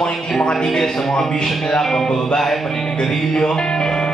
mga hindi sa mga vision nila, pagbababae, paninigarilyo,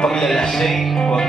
paglalasing, huwag,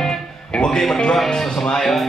huwag kayo mag-drugs, masama yun.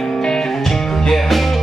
Yeah.